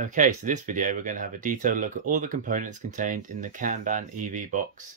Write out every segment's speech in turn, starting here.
Okay, so this video we're going to have a detailed look at all the components contained in the Kanban EV box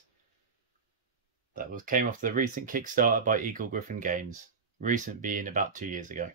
that was came off the recent Kickstarter by Eagle Gryphon Games, recent being about two years ago.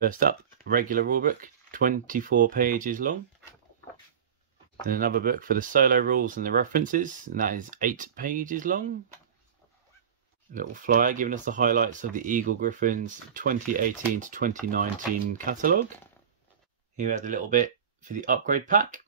First up, regular rulebook, 24 pages long. Then another book for the solo rules and the references, and that is 8 pages long. Little flyer giving us the highlights of the Eagle Gryphons 2018 to 2019 catalogue. Here we have a little bit for the upgrade pack.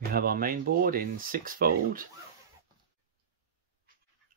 We have our main board in six fold.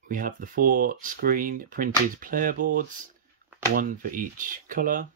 We have the four screen printed player boards, one for each colour.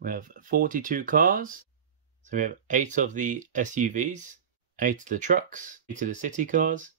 We have 42 cars. So we have eight of the SUVs, eight of the trucks, eight of the city cars,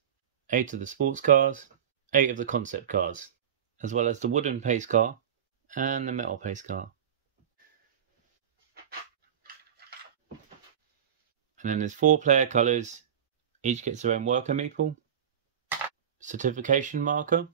eight of the sports cars, eight of the concept cars, as well as the wooden pace car and the metal pace car. And then there's four player colours, each gets their own worker meeple, certification marker,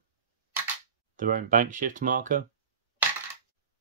their own bank shift marker,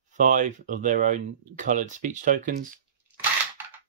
five of their own coloured speech tokens,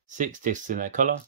six discs in their colour,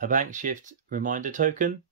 a bank shift reminder token,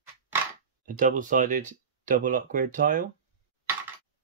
a double sided double upgrade tile,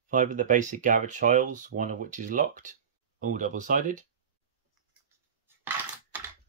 five of the basic garage tiles, one of which is locked, all double sided,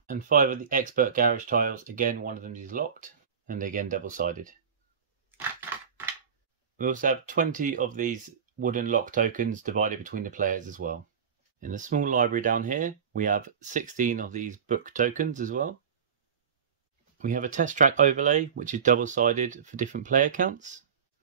and five of the expert garage tiles, again, one of them is locked, and again, double sided. We also have 20 of these wooden lock tokens divided between the players as well. In the small library down here, we have 16 of these book tokens as well. We have a test track overlay, which is double sided for different player counts.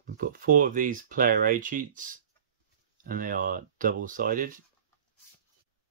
We've got four of these player aid sheets, and they are double sided.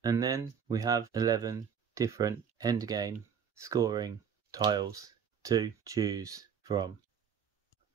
And then we have 11 different end game scoring tiles to choose from.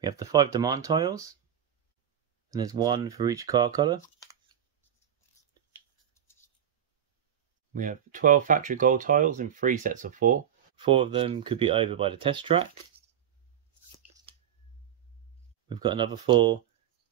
We have the five demand tiles, and there's one for each car colour. We have 12 factory goal tiles in three sets of four. Four of them could be over by the test track. We've got another four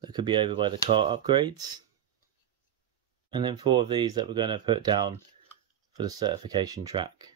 that could be over by the car upgrades. And then four of these that we're going to put down for the certification track.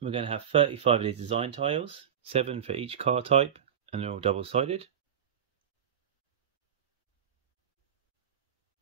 We're going to have 35 of these design tiles, seven for each car type, and they're all double sided.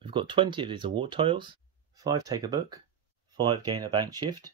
We've got 20 of these award tiles, five take a book, five gain a bank shift,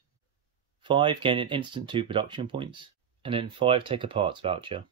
five gain an instant two production points, and then five take a parts voucher.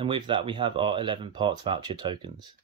And with that, we have our 11 parts voucher tokens.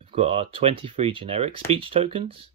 We've got our 23 generic speech tokens.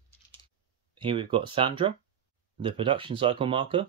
Here we've got Sandra, the production cycle marker,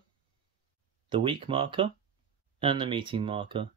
the week marker, and the meeting marker.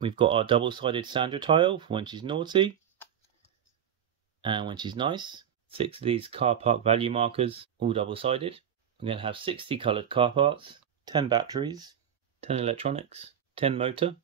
We've got our double sided Sandra tile for when she's naughty and when she's nice. Six of these car park value markers, all double sided. We're going to have 60 coloured car parts, 10 batteries, 10 electronics, 10 motor,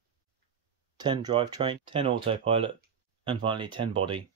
10 drivetrain, 10 autopilot, and finally 10 body.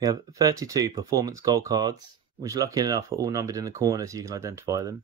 We have 32 performance goal cards, which lucky enough are all numbered in the corner so you can identify them.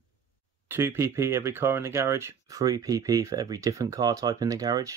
2 PP every car in the garage, 3 PP for every different car type in the garage,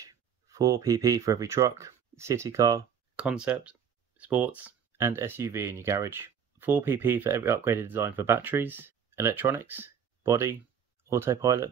4 PP for every truck, city car, concept, sports, and SUV in your garage. 4 PP for every upgraded design for batteries, electronics, body, autopilot,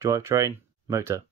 drivetrain, motor.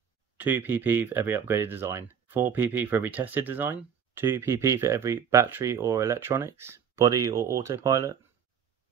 2 PP for every upgraded design. 4 PP for every tested design. 2 PP for every battery or electronics, body or autopilot,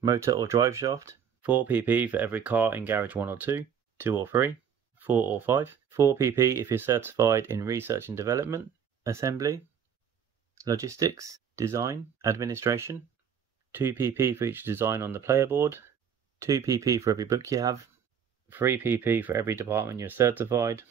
motor or drive shaft. 4 PP for every car in garage 1 or 2, 2 or 3, 4 or 5. 4 PP if you're certified in research and development, assembly, logistics, design, administration, 2 pp for each design on the player board, 2 pp for every book you have, 3 pp for every department you're certified,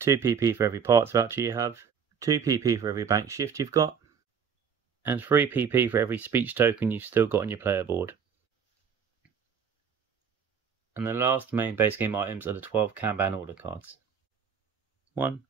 2 pp for every parts voucher you have, 2 pp for every bank shift you've got, and 3 pp for every speech token you've still got on your player board. And the last main base game items are the 12 Kanban order cards. 1,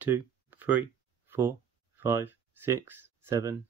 2, 3, 4, 5, 6, 7,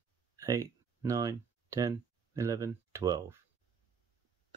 8, 9, 10, 11, 12.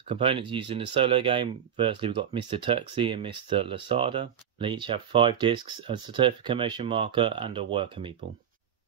Components used in the solo game, firstly we've got Mr. Turczi and Mr. Lacerda. They each have 5 discs, a certification marker and a worker meeple.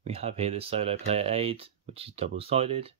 We have here the solo player aid, which is double sided.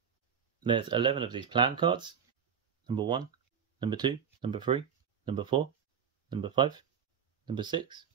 There's 11 of these plan cards. Number 1, number 2, number 3, number 4, number 5, number 6,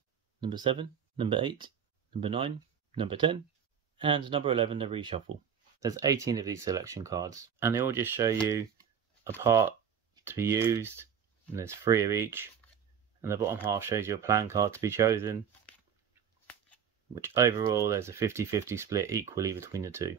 number 7, number 8, number 9, number 10, and number 11, the reshuffle. There's 18 of these selection cards, and they all just show you a part to be used, and there's three of each. And the bottom half shows you a plan card to be chosen, which overall there's a 50 50 split equally between the two.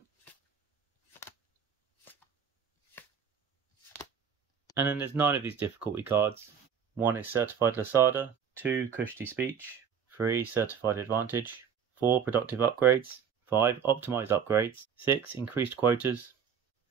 And then there's nine of these difficulty cards. One is Certified Lacerda, two Kushti Speech, three Certified Advantage, four Productive Upgrades, five Optimized Upgrades, six Increased Quotas,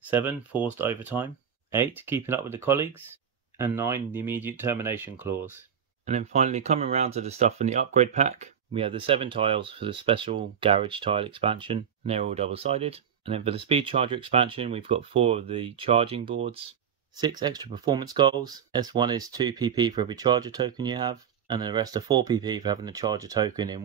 seven Forced Overtime, eight Keeping Up with the Colleagues, and nine The Immediate Termination Clause. And then finally, coming around to the stuff from the upgrade pack, we have the seven tiles for the special garage tile expansion, and they're all double sided. And then for the speed charger expansion, we've got four of the charging boards, six extra performance goals. S1 is 2 PP for every charger token you have, and the rest are 4 PP for having a charger token in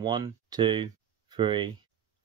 1, 2, 3,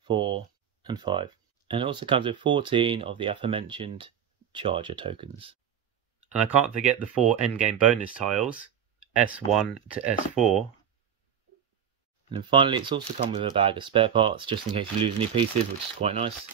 4, and 5. And it also comes with 14 of the aforementioned charger tokens. And I can't forget the four endgame bonus tiles, S1 to S4. And then finally, it's also come with a bag of spare parts just in case you lose any pieces, which is quite nice.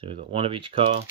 So we've got one of each car,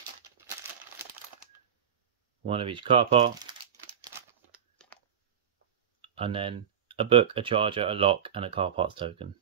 one of each car part, and then a book, a charger, a lock, and a car parts token.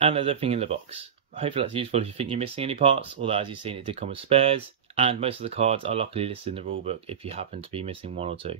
And there's everything in the box. Hopefully that's useful if you think you're missing any parts, although as you've seen it did come with spares, and most of the cards are luckily listed in the rulebook if you happen to be missing one or two.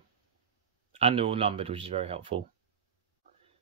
And they're all numbered, which is very helpful.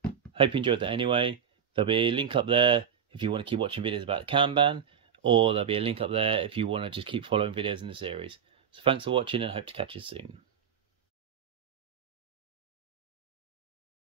Hope you enjoyed that anyway. There'll be a link up there if you want to keep watching videos about the Kanban, or there'll be a link up there if you want to just keep following videos in the series. So thanks for watching and hope to catch you soon.